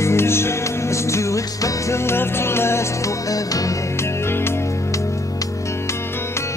selfish as to expect a love to last forever.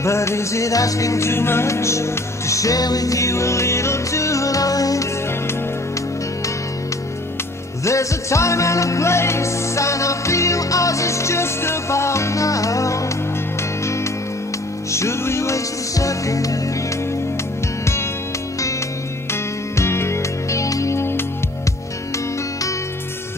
But is it asking too much to share with you a little tonight? There's a time and a place, and I feel ours is just about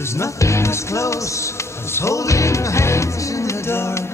There's nothing as close as holding hands in the dark.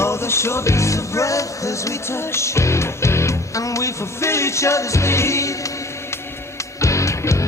All the shortness of breath as we touch, and we fulfill each other's need.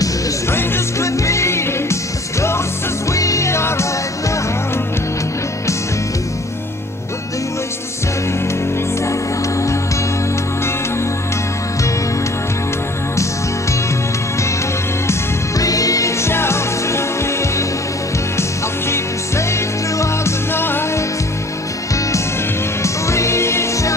Strangers could be as close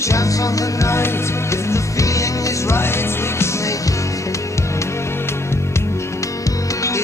chance on the night. If the feeling is right, we can make it.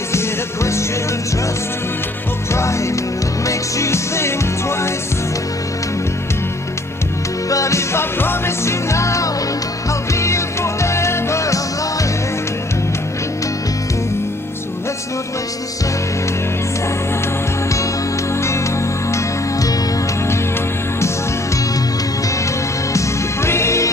Is it a question of trust or pride that makes you think twice? But if I promise you now, I'll be here forever. I'm lying. So let's not waste a second.